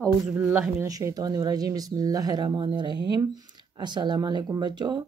اعوذ باللہ من الشیطان الرجیم، بسم اللہ الرحمن الرحیم۔ السلام علیکم بچوں۔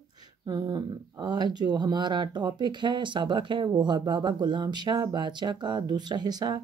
آج جو ہمارا ٹاپک ہے، سبق ہے، وہ ہے بابا غلام شاہ بادشاہ کا دوسرا حصہ۔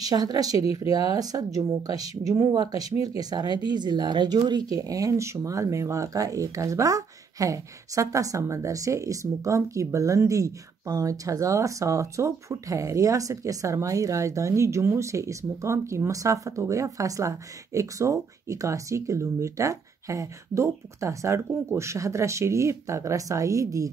شہدرہ شریف ریاست جموں کش، جموں و کشمیر کے سرحدی ضلع رجوری کے عین شمال میں واقع ایک قصبہ ہے۔ سطح سمندر سے اس مقام کی بلندی پانچ ہزار سات سو فٹ ہے۔ ریاست کے سرمائی راجدھانی جموں سے اس مقام کی مسافت ہو گیا۔ فاصلہ ایک سو اکاسی کلومیٹر ہے۔ دو پختہ سڑکوں کو شہدرہ شریف تک رسائی دی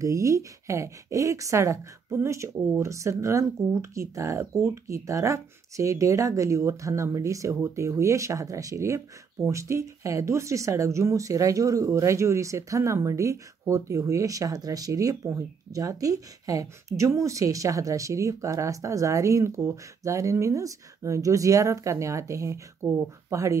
گئی ہے۔ ایک سڑک پنچ اور سرن کوٹ کی کوٹ کی طرف سے ڈیڑا گلی اور تھنا منڈی سے ہوتے ہوئے شہدرہ شریف پہنچتی ہے۔ دوسری سڑک جموں سے رجوری اور رجوری سے تھنا منڈی ہوتے ہوئے شہدرہ شریف پہنچ جاتی ہے۔ جموں سے شہدرہ شریف کا راستہ زائرین کو زائرین مینز جو زیارت کرنے آتے ہیں، کو پہاڑی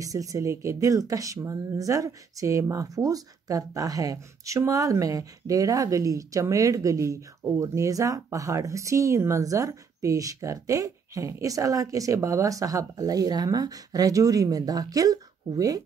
سلسلے کے دلکش منظر سے محفوظ کرتا ہے۔ شمال میں ڈیڑا گلی، چمیڑ گلی اور نیزا پہاڑ حسین منظر پیش کرتے ہیں۔ اس علاقے سے بابا صاحب علیہ رحمہ رجوری میں داخل ہوئے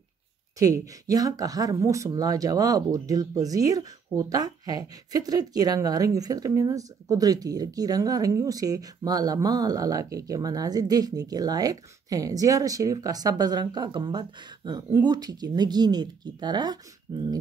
تھے۔ یہاں کا ہر موسم لاجواب اور دل پذیر ہوتا ہے۔ فطرت کی رنگا رنگی فطر مینز قدرتی کی رنگا رنگیوں سے مالا مال علاقے کے مناظر دیکھنے کے لائق ہیں۔ زیارت شریف کا سبز رنگ کا گمبد، انگوٹھی کی نگینے کی طرح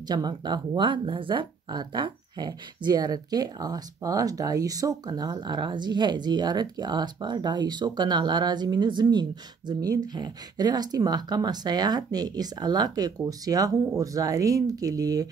چمکتا ہوا نظر آتا ہے۔ زیارت کے آس پاس ڈھائی سو کنال اراضی ہے۔ زیارت کے آس پاس ڈھائی سو کنال اراضی میں زمین زمین ہے۔ ریاستی محکمہ سیاحت نے اس علاقے کو سیاحوں اور زائرین کے لیے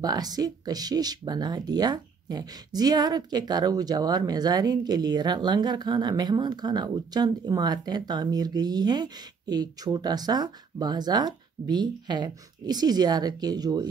باعث کشش بنا دیا ہے۔ زیارت کے کرو جوار میں زائرین کے لیے لنگر خانہ، مہمان خانہ اور چند عمارتیں تعمیر گئی ہیں۔ ایک چھوٹا سا بازار بھی ہے۔ اسی زیارت کے جو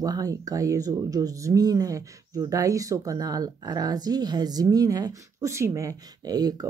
وہاں کا یہ جو جو زمین ہے، جو ڈھائی سو کنال اراضی ہے، زمین ہے، اسی میں ایک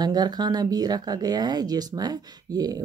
لنگر خانہ بھی رکھا گیا ہے، جس میں یہ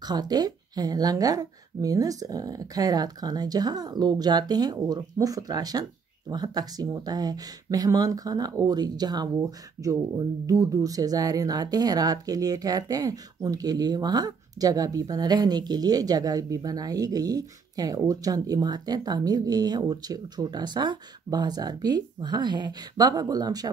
کھاتے لنگر مینس خیرات خانہ، جہاں لوگ جاتے ہیں اور مفت راشن وہاں تقسیم ہوتا ہے۔ مہمان خانہ اور جہاں وہ جو دور دور سے زائرین آتے ہیں، رات کے لیے ٹھہرتے ہیں، ان کے لیے وہاں جگہ بھی بنا، رہنے کے لیے جگہ بھی بنائی گئی ہے اور چند عمارتیں تعمیر گئی ہیں اور چھوٹا سا بازار بھی وہاں ہے۔ بابا غلام شاہ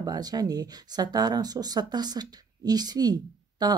بادشاہ نے ستارہ سو ستاسٹھ عیسوی تا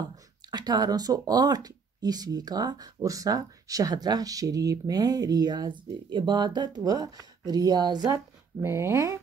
اٹھارہ سو آٹھ عیسوی کا عرصہ شہدرہ شریف میں ریاض، عبادت و ریاضت میں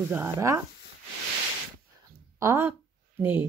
گزارا۔ آپ نے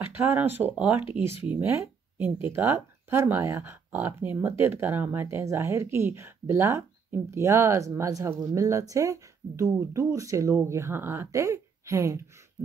اٹھارہ سو آٹھ عیسوی میں انتقال فرمایا۔ آپ نے متد کرامتیں ظاہر کی۔ بلا امتیاز مذہب و ملت سے دور دور سے لوگ یہاں آتے ہیں۔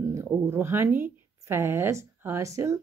اور روحانی فیض حاصل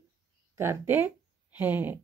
کرتے ہیں۔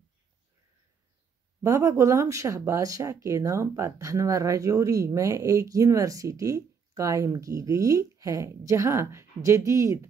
بابا غلام شاہ بادشاہ کے نام پر دھنور رجوری میں ایک یونیورسٹی قائم کی گئی ہے، جہاں جدید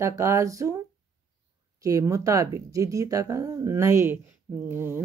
تقاضوں کے مطابق، جدید نئے،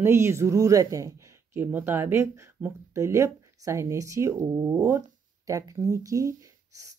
نئی ضرورتیں کے مطابق مختلف سائنسی اور تکنیکی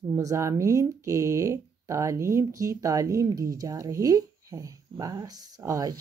مضامین کے تعلیم کی تعلیم دی جا رہی ہے۔ بس آج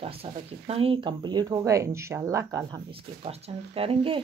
کا سبق اتنا ہی کمپلیٹ ہوگا۔ انشاءاللہ کل ہم اس کے کوشچن کریں گے۔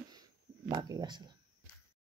باقی وسلم